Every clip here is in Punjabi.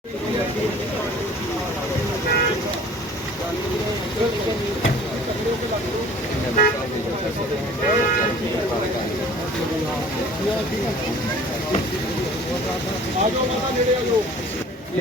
ਇਹ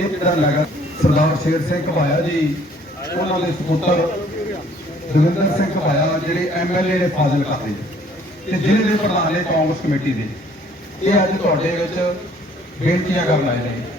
ਜਿਹੜਾ ਨਗਰ ਸਰਦਾਰ ਸ਼ੇਰ ਸਿੰਘ ਘਵਾਇਆ ਜੀ, ਉਹਨਾਂ ਦੇ ਸੁਪੁੱਤਰ ਦਵਿੰਦਰ ਸਿੰਘ ਘਵਾਇਆ ਜਿਹੜੇ ਐਮਐਲਏ ਨੇ ਫਾਜ਼ਿਲਕਾ ਦੇ ਤੇ ਜ਼ਿਲ੍ਹੇ ਦੇ ਪ੍ਰਧਾਨ ਨੇ ਕਾਂਗਰਸ ਕਮੇਟੀ ਦੇ। ਇਹ ਅੱਜ ਤੁਹਾਡੇ ਵਿੱਚ ਬੇਨਤੀਆਂ ਕਰਨ ਆਏ ਨੇ।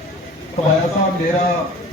ਘਵਾਇਆ ਸਾਹਿਬ ਮੇਰਾ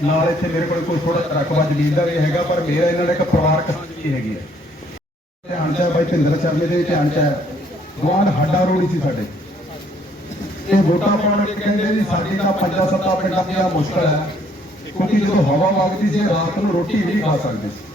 ਨਾਲ ਇੱਥੇ ਮੇਰੇ ਕੋਲ ਕੋਈ ਥੋੜਾ ਰਕਬਾ ਜ਼ਮੀਨ ਦਾ ਵੀ ਹੈਗਾ, ਪਰ ਮੇਰਾ ਇਹਨਾਂ ਨਾਲ ਇੱਕ ਪਰਿਵਾਰਕ ਸਾਂਝੀ ਹੈਗੀ ਹੈ। ਧਿਆਨ ਚ ਬਾਈ ਭਿੰਦਰ ਸ਼ਰਮੇ ਦੇ ਧਿਆਨ ਚ ਗਵਾਨ ਹੱਡਾ ਰੋੜੀ ਸੀ ਸਾਡੇ। ਇਹ ਵੋਟਾਂ ਪਾਉਣ ਕੇ ਕਹਿੰਦੇ ਜੀ ਸਾਡੀ ਤਾਂ ਪੰਜਾਂ ਸੱਤਾਂ ਪਿੰਡਾਂ ਦੀਆਂ ਮੁਸ਼ਕਲ ਹੈ, ਕਿਉਂਕਿ ਜਦੋਂ ਹਵਾ ਵਗਦੀ ਸੀ, ਰਾਤ ਨੂੰ ਰੋਟੀ ਵੀ ਨਹੀਂ ਖਾ ਸਕਦੇ ਸੀ।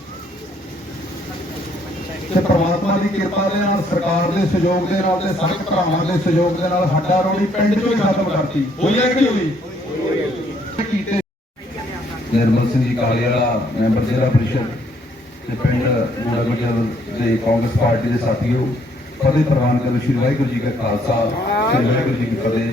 ਤੇ ਪ੍ਰਮਾਤਮਾ ਦੀ ਕਿਰਪਾ ਦੇ ਨਾਲ, ਸਰਕਾਰ ਦੇ ਸਹਿਯੋਗ ਦੇ ਨਾਲ ਤੇ ਸਾਰੇ ਭਰਾਵਾਂ ਦੇ ਸਹਿਯੋਗ ਦੇ ਨਾਲ ਹੱਡਾ ਰੋੜੀ ਪਿੰਡ ਚੋਂ ਹੀ ਖਤਮ ਕਰਤੀ। ਹੋਈ ਹੈ ਕਿ ਹੋਈ? ਨਿਰਮਲ ਸਿੰਘ ਜੀ ਕਾਲੇ ਵਾਲਾ, ਮੈਂਬਰ ਜ਼ਿਲ੍ਹਾ ਪ੍ਰੀਸ਼ਦ ਤੇ ਪਿੰਡ ਮੂੜਾ ਦੇ ਕਾਂਗਰਸ ਪਾਰਟੀ ਦੇ ਸਾਥੀਓ, ਫਤਿਹ ਪ੍ਰਵਾਨ ਕਰੋ ਸ਼੍ਰੀ ਵਾਹਿਗੁਰੂ ਜੀ ਕਾ ਖਾਲਸਾ ਤੇ ਵਾਹਿਗੁਰੂ ਜੀ ਕੀ ਫਤਿਹ।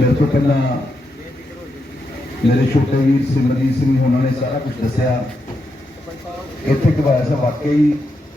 ਮੇਰੇ ਤੋਂ ਪਹਿਲਾਂ ਮੇਰੇ ਛੋਟੇ ਵੀਰ ਸਿਮਰਜੀਤ ਸਿੰਘ ਉਹਨਾਂ ਨੇ ਸਾਰਾ ਕੁਝ ਦੱਸਿਆ। ਇੱਥੇ ਕਬਾਇਸ ਵਾਕਈ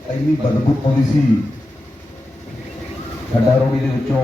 ਇੰਨੀ ਬਦਬੂ ਆਉਂਦੀ ਸੀ। ਖੱਡਾ ਰੋੜੀ ਦੇ ਵਿੱਚੋਂ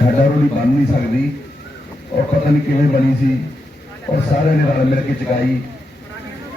ਖੱਡਾ ਰੋੜੀ ਬਣ ਨਹੀਂ ਸਕਦੀ। ਔਰ ਪਤਾ ਨਹੀਂ ਕਿਵੇਂ ਬਣੀ ਸੀ ਔਰ ਸਾਰਿਆਂ ਨੇ ਰਲ ਮਿਲ ਕੇ ਚਕਾਈ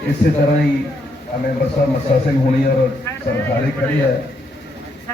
ਇਸੇ ਤਰ੍ਹਾਂ ਹੀ ਆ ਮੈਂਬਰ ਸਾਹਿਬ ਮੱਸਾ ਸਿੰਘ ਹੋਣੀ ਔਰ ਸਰਕਾਰੇ ਖੜੇ ਆ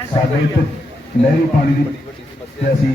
ਸਾਡੇ ਇੱਥੇ ਨਹਿਰੀ ਪਾਣੀ ਦੀ ਬੜੀ ਵੱਡੀ ਸਮੱਸਿਆ ਸੀ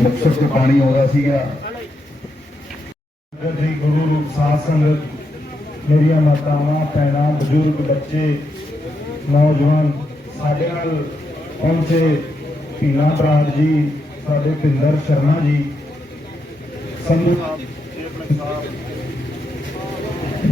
ਮੁਕਤਸਰ ਤੋਂ ਪਾਣੀ ਆਉਂਦਾ ਸੀਗਾ ਸੰਗਤ ਜੀ ਗੁਰੂ ਰੂਪ ਸਾਧ ਸੰਗਤ ਮੇਰੀਆਂ ਮਾਤਾਵਾਂ ਭੈਣਾਂ ਬਜ਼ੁਰਗ ਬੱਚੇ ਨੌਜਵਾਨ ਸਾਡੇ ਨਾਲ ਪਹੁੰਚੇ ਪੀਨਾ ਬਰਾੜ ਜੀ ਸਾਡੇ ਭਿੰਦਰ ਸ਼ਰਮਾ ਜੀ, ਸੰਧੂ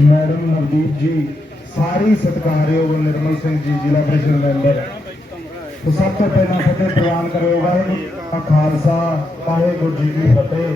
ਮੈਡਮ ਨਵਦੀਪ ਜੀ, ਸਾਰੀ ਸਤਿਕਾਰਯੋਗ ਨਿਰਮਲ ਸਿੰਘ ਜੀ, ਜ਼ਿਲ੍ਹਾ ਪ੍ਰੀਸ਼ਦ ਮੈਂਬਰ ਸਭ ਤੋਂ ਪਹਿਲਾਂ ਫਤਿਹ ਪ੍ਰਵਾਨ ਕਰੋ ਵਾਹਿਗੁਰੂ ਜੀ ਖਾਲਸਾ, ਵਾਹਿਗੁਰੂ ਜੀ ਕੀ ਫਤਿਹ।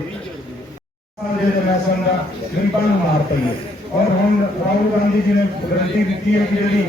ਸਾਡੇ ਜਨਰੇਸ਼ਨ ਦਾ ਗਰੀਬਾਂ ਮਾਰ ਪਈ ਔਰ ਹੁਣ ਰਾਹੁਲ ਗਾਂਧੀ ਜੀ ਨੇ ਗਰੰਟੀ ਦਿੱਤੀ ਹੈ ਕਿ ਜਿਹੜੀ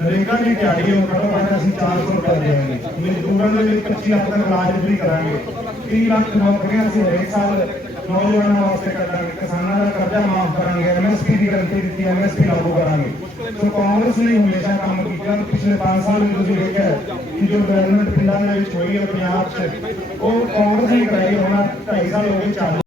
ਨਰੇਗਾ ਦੀ ਦਿਹਾੜੀ ਉਹ ਘੱਟੋ ਘੱਟ ਅਸੀਂ 400 ਰੁਪਏ ਦੇਵਾਂਗੇ। ਮਜ਼ਦੂਰਾਂ ਦੇ ਲਈ 25 ਲੱਖ ਤੱਕ ਇਲਾਜ ਫ੍ਰੀ ਕਰਾਂਗੇ। 30 ਲੱਖ ਨੌਕਰੀਆਂ ਅਸੀਂ ਹਰੇਕ ਸਾਲ ਨੌਜਵਾਨਾਂ ਵਾਸਤੇ ਕੱਢਾਂਗੇ ਕਿਸਾਨਾਂ ਦਾ ਕਰਜ਼ਾ ਮਾਫ ਕਰਾਂਗੇ ਐਮਐਸਪੀ ਦੀ ਗਰੰਟੀ ਦਿੱਤੀ ਹੈ ਐਮਐਸਪੀ ਲਾਗੂ ਕਰਾਂਗੇ। ਸੋ ਕਾਂਗਰਸ ਨੇ ਹਮੇਸ਼ਾ ਕੰਮ ਕੀਤਾ ਪਿਛਲੇ 5 ਸਾਲ ਵਿੱਚ ਤੁਸੀਂ ਦੇਖਿਆ ਕਿ ਜੋ ਡਿਵੈਲਪਮੈਂਟ ਪਿੰਡਾਂ ਦੇ ਵਿੱਚ ਹੋਈ ਹੈ ਪੰਜਾਬ 'ਚ ਉਹ ਕਾਂਗਰਸ ਨੇ ਕਰਾਈ ਹੈ। ਹੁਣ 2.5 ਸਾਲ ਹੋ ਗਏ ਚੱਲ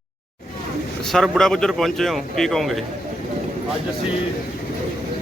ਸਰ ਬੁੜਾ ਬੁੱਜਰ ਪਹੁੰਚੇ ਹੋ ਕੀ ਕਹੋਗੇ? ਅੱਜ ਅਸੀਂ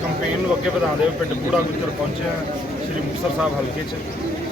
ਕੰਪੇਨ ਨੂੰ ਅੱਗੇ ਵਧਾਉਂਦੇ ਹੋਏ ਪਿੰਡ ਬੂੜਾ ਗੁੱਜਰ ਪਹੁੰਚੇ ਹਾਂ, ਸ੍ਰੀ ਮੁਕਤਸਰ ਸਾਹਿਬ ਹਲਕੇ 'ਚ।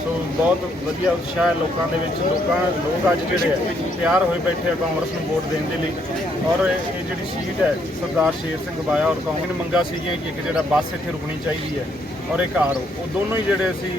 ਸੋ ਬਹੁਤ ਵਧੀਆ ਉਤਸ਼ਾਹ ਹੈ ਲੋਕਾਂ ਦੇ ਵਿੱਚ। ਲੋਕਾਂ, ਲੋਕ ਅੱਜ ਜਿਹੜੇ ਹੈ, ਤਿਆਰ ਹੋਏ ਬੈਠੇ ਆ ਕਾਂਗਰਸ ਨੂੰ ਵੋਟ ਦੇਣ ਦੇ ਲਈ। ਔਰ ਇਹ ਜਿਹੜੀ ਸੀਟ ਹੈ, ਸਰਦਾਰ ਸ਼ੇਰ ਸਿੰਘ ਬਾਇਆ ਔਰ ਕਾਂਗਰਸ ਨੇ ਮੰਗਾ ਸੀਗੀਆਂ ਕਿ ਇੱਕ ਜਿਹੜਾ ਬੱਸ ਇੱਥੇ ਰੁਕਣੀ ਚਾਹੀਦੀ ਹੈ ਔਰ ਇੱਕ ਆਰਓ ਉਹ ਦੋਨੋਂ ਹੀ ਜਿਹੜੇ ਅਸੀਂ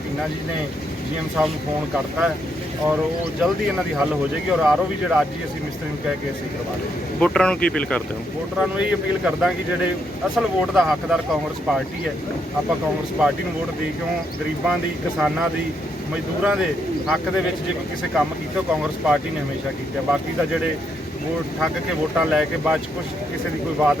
ਪੀਨਾ ਜੀ ਨੇ ਜੀਐਮ ਸਾਹਿਬ ਨੂੰ ਫੋਨ ਕਰਤਾ ਹੈ। ਔਰ ਉਹ ਜਲਦੀ ਇਹਨਾਂ ਦੀ ਹੱਲ ਹੋ ਜਾਏਗੀ ਔਰ ਆਰਓ ਵੀ ਜਿਹੜਾ ਅੱਜ ਹੀ ਅਸੀਂ ਮਿਸਤਰੀ ਨੂੰ ਕਹਿ ਕੇ ਅਸੀਂ ਕਰਵਾ ਦੇਵਾਂਗੇ ਵੋਟਰਾਂ ਨੂੰ ਕੀ ਅਪੀਲ ਕਰਦੇ ਹੋ? ਵੋਟਰਾਂ ਨੂੰ ਇਹ ਅਪੀਲ ਕਰਦਾ ਕਿ ਜਿਹੜੇ ਅਸਲ ਵੋਟ ਦਾ ਹੱਕਦਾਰ ਕਾਂਗਰਸ ਪਾਰਟੀ ਹੈ ਆਪਾਂ ਕਾਂਗਰਸ ਪਾਰਟੀ ਨੂੰ ਵੋਟ ਦੇ ਕਿਉਂ ਗਰੀਬਾਂ ਦੀ ਕਿਸਾਨਾਂ ਦੀ ਮਜ਼ਦੂਰਾਂ ਦੇ ਹੱਕ ਦੇ ਵਿੱਚ ਜੇ ਕੋਈ ਕਿਸੇ ਕੰਮ ਕੀਤਾ ਕਾਂਗਰਸ ਪਾਰਟੀ ਨੇ ਹਮੇਸ਼ਾ ਕੀਤਾ। ਬਾਕੀ ਦਾ ਜਿਹੜੇ ਵੋਟ ਠੱਗ ਕੇ ਵੋਟਾਂ ਲੈ ਕੇ ਬਾਅਦ ਚ ਕੁਝ ਕਿਸੇ ਦੀ ਕੋਈ ਬਾਤ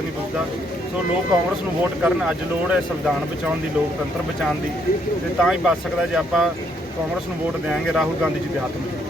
ਨਹੀਂ ਪੁੱਛਦਾ। ਸੋ ਲੋਕ ਕਾਂਗਰਸ ਨੂੰ ਵੋਟ ਕਰਨ ਅੱਜ ਲੋੜ ਹੈ ਸੰਵਿਧਾਨ ਬਚਾਉਣ ਦੀ ਲੋਕਤੰਤਰ ਬਚਾਉਣ ਦੀ। ਤੇ ਤਾਂ ਹੀ ਬਚ ਸਕਦਾ ਜੇ ਆਪਾਂ ਕਾਂਗਰਸ ਨੂੰ ਵੋਟ ਦੇਵਾਂਗੇ ਰਾਹੁਲ ਗਾਂਧੀ ਜੀ ਦੇ ਹੱਥ ਵਿੱਚ।